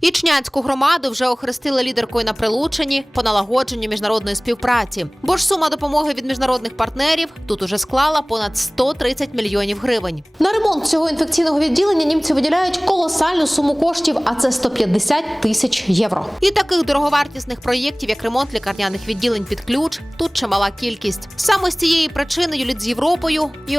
Ічнянську громаду вже охрестили лідеркою на Прилучині по налагодженню міжнародної співпраці. Бо ж сума допомоги від міжнародних партнерів тут уже склала понад 130 мільйонів гривень. На ремонт цього інфекційного відділення німці виділяють колосальну суму коштів, а це 150 тисяч євро. І таких дороговартісних проєктів, як ремонт лікарняних відділень під ключ, тут чимала кількість. Саме з цієї причини Юліт з Європою і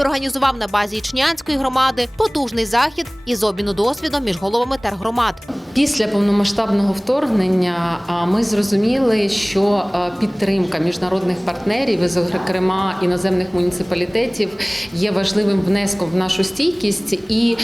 організував на базі Ічнянської громади потужний захід із обміну досвідом між головами тергромад. Після повномасштабного вторгнення ми зрозуміли, що підтримка міжнародних партнерів, зокрема іноземних муніципалітетів, є важливим внеском в нашу стійкість. І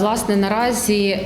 власне наразі.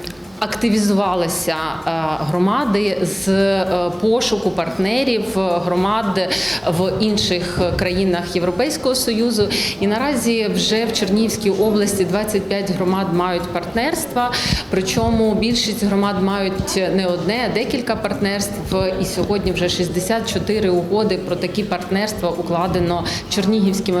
Активізувалися е, громади з е, пошуку партнерів е, громад в інших країнах Європейського союзу. І наразі вже в Чернігівській області 25 громад мають партнерства. Причому більшість громад мають не одне, а декілька партнерств. І сьогодні вже 64 угоди про такі партнерства укладено чернігівськими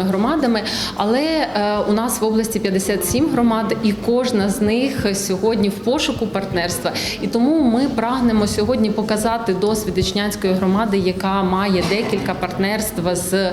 громадами. Але у нас в області 57 громад, і кожна з них сьогодні в пошуку партнерства. І тому ми прагнемо сьогодні показати досвід Ічнянської громади, яка має декілька партнерств з е,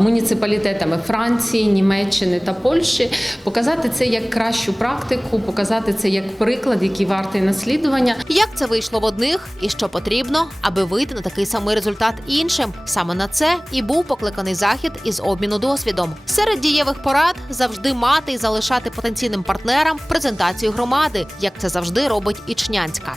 муніципалітетами Франції, Німеччини та Польщі, показати це як кращу практику, показати це як приклад, який вартий наслідування. Як це вийшло в одних, і що потрібно, аби вийти на такий самий результат іншим? Саме на це і був покликаний захід із обміну досвідом. Серед дієвих порад завжди мати і залишати потенційним партнерам презентацію громади, як це завжди робить Ічнянська.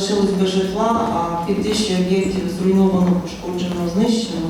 Родини залишились без житла, а півтисячі об'єктів зруйновано, пошкоджено, знищено,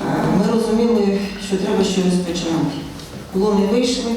е, ми розуміли, що треба щось починати. Колони вийшли,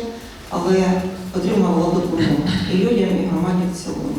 але потрібна була допомога і людям, і громаді в цілому.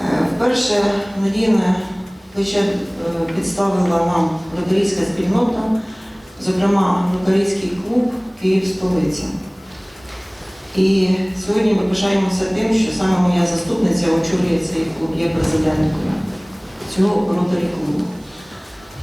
Е, Вперше надійне плече е, підставила нам ротарійська спільнота, зокрема ротарійський клуб Київ столиця. І сьогодні ми пишаємося тим, що саме моя заступниця очолює цей клуб, є президенткою цього ротарі клубу.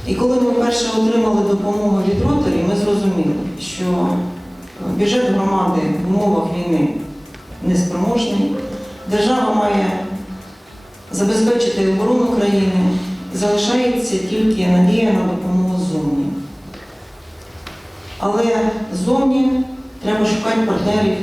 І коли ми вперше отримали допомогу від ротарі, ми зрозуміли, що бюджет громади в умовах війни неспроможний, держава має забезпечити оборону країни, залишається тільки надія на допомогу ззовні. Але ззовні треба шукати партнерів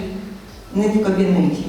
не в кабінеті.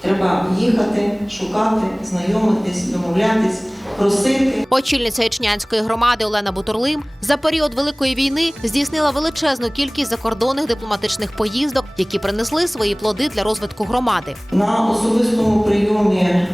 Треба їхати, шукати, знайомитись, домовлятись, просити. Очільниця Ічнянської громади Олена Бутурлим за період великої війни здійснила величезну кількість закордонних дипломатичних поїздок, які принесли свої плоди для розвитку громади. На особистому прийомі е,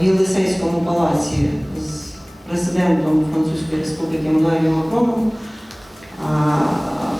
в Єлисейському палаці з президентом Французької республіки Еммануелем Макроном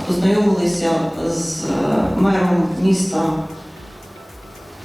познайомилися з е, мером міста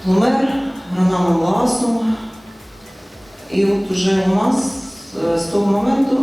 Лумер Ронаном Лаасом. І от уже у нас е, з того моменту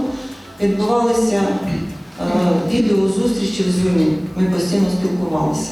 відбувалися е, відеозустрічі в Zoom. Ми постійно спілкувалися.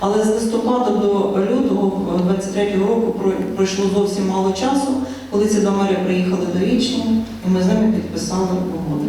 Але з листопада до лютого 23-го року пройшло зовсім мало часу, коли ці до моря приїхали до Вічні, і ми з ними підписали угоду.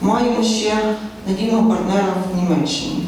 Маємо ще надійного партнера в Німеччині.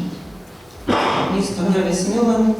Місто Гревіс Мюлен,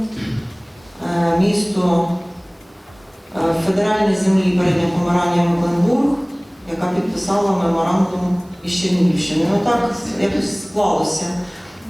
е, місто е, федеральної землі передня Помарання Мекленбург, яка підписала меморандум із Чернігівщини. Ну так якось склалося,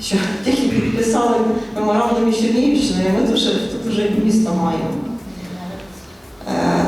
що тільки підписали меморандум із Чернігівщини, і ми тут вже, тут вже місто маємо. Е,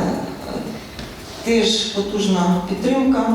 Теж потужна підтримка.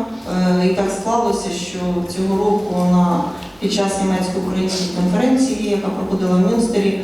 І так склалося, що цього року на під час німецько-української конференції, яка проходила в Мюнстері,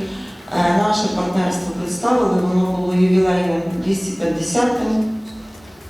е, наше партнерство представили, воно було ювілейним 250-м.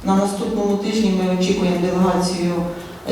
На наступному тижні ми очікуємо делегацію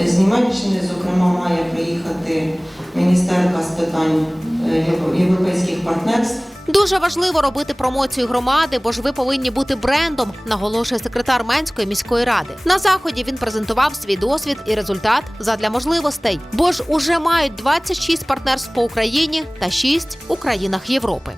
З Німеччини, зокрема, має приїхати міністерка з питань е, європейських партнерств. Дуже важливо робити промоцію громади, бо ж ви повинні бути брендом, наголошує секретар Менської міської ради. На заході він презентував свій досвід і результат задля можливостей, бо ж уже мають 26 партнерств по Україні та 6 у країнах Європи.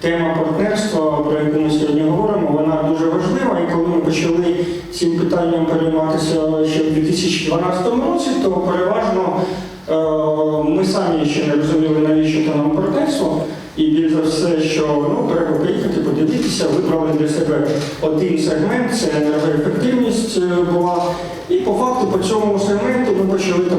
Тема партнерства, про яку ми сьогодні говоримо, вона дуже важлива. І коли ми почали цим питанням перейматися ще в 2012 році, то переважно е, ми самі ще не розуміли, навіщо це нам партнерство. І більш за все, що ну, треба приїхати, подивитися, вибрали для себе один сегмент, це енергоефективність е, була. І по факту по цьому сегменту ми почали там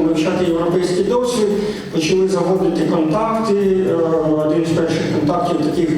вивчати європейський досвід, почали заводити контакти. Е, Один з перших контактів таких,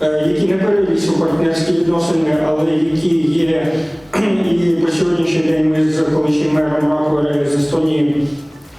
е, які не перелізь у партнерські відносини, але які є і по сьогоднішній день ми з колишнім мером Раковера з Естонії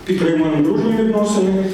підтримуємо дружні відносини.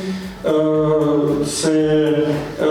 Е, Це е,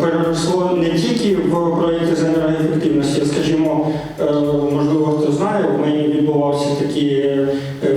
переросло не тільки в проєкті з енергоефективності, скажімо, е, можливо, хто знає, в мені відбувався такий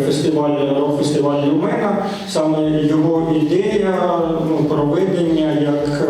фестиваль, рок-фестиваль Люмена. Саме його ідея ну, проведення як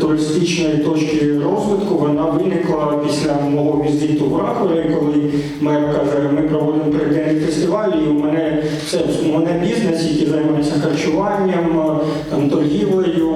туристичної точки розвитку, вона виникла після мого візиту в Ракові, коли мер каже, ми проводимо приденний фестиваль, і у мене все, мене бізнес, який займається харчуванням, е, там, торгівлею,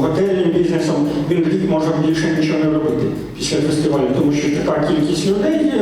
готельним бізнесом, він рік може більше нічого не робити після фестивалю, тому що така кількість людей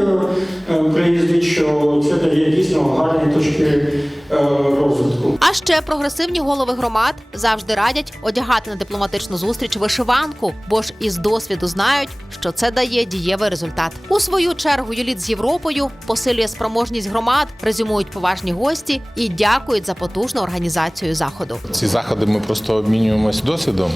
А ще прогресивні голови громад завжди радять одягати на дипломатичну зустріч вишиванку, бо ж із досвіду знають, що це дає дієвий результат. У свою чергу юліт з Європою посилює спроможність громад, резюмують поважні гості і дякують за потужну організацію заходу. Ці заходи ми просто обмінюємось досвідом,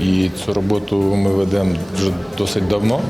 і цю роботу ми ведемо вже досить давно.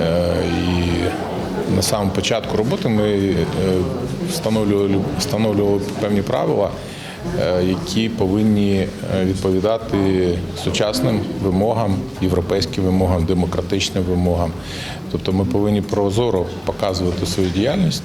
Е, І на самому початку роботи ми е, встановлювали, встановлювали певні правила, які повинні е, відповідати сучасним вимогам, європейським вимогам, демократичним вимогам. Тобто ми повинні прозоро показувати свою діяльність.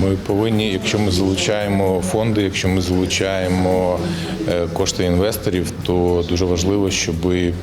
Ми повинні, якщо ми залучаємо фонди, якщо ми залучаємо е, кошти інвесторів, то дуже важливо, щоб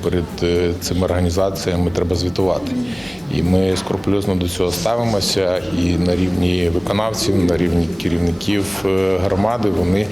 перед е, цими організаціями треба звітувати. І ми скрупульозно до цього ставимося. І на рівні виконавців, на рівні керівників е, громади вони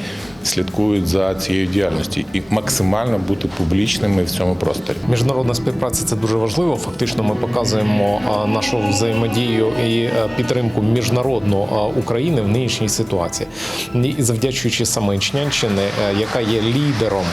слідкують за цією діяльністю і максимально бути публічними в цьому просторі. Міжнародна співпраця це дуже важливо. Фактично, ми показуємо нашу взаємодію і е, підтримку міжнародну України в нинішній ситуації. І завдячуючи саме Ічнянщини, е, яка є лідером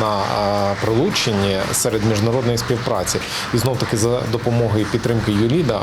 на а, Прилуччині серед міжнародної співпраці, і знов таки за допомогою підтримки Юліда,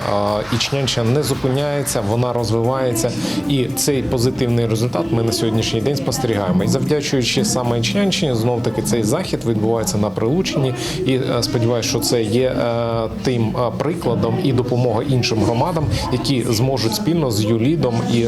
Ічнянщина не зупиняється, вона розвивається, і цей позитивний результат ми на сьогоднішній день спостерігаємо. Завдячуючи саме Ічнянщині, знов таки цей захід відбувається на прилученні, І е, сподіваюся, що це є е, тим е, прикладом і допомога іншим громадам, які зможуть спільно з Юлідом і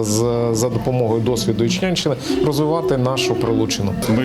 з за допомогою досвіду Ічнянщини розвивати нашу прилучину. Ми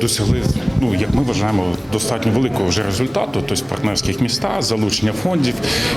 досягли, ну як ми вважаємо, достатньо великого вже результату, тобто партнерських містах, залучення фондів,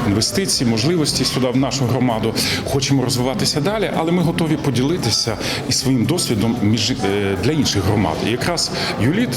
інвестицій, можливості сюди в нашу громаду. Хочемо розвиватися далі, але ми готові поділитися і своїм досвідом між е, для інших громад. І якраз Юліт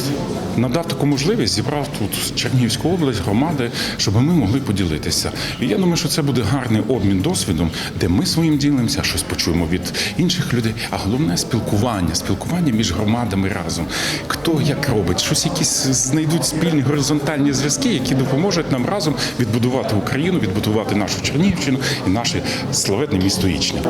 надав таку можливість, зібрав тут Чернігівську область, громади, щоб ми могли поділитися. І я думаю, що це буде гарний обмін досвідом, де ми своїм ділимося, щось почуємо від інших людей. А головне спілкування, спілкування між громадами разом. Хто як робить, щось якісь знайдуть спільні горизонтальні зв'язки, які допоможуть нам разом відбудувати Україну, відбудувати нашу Чернігівщину і наше славетне місто Ічня.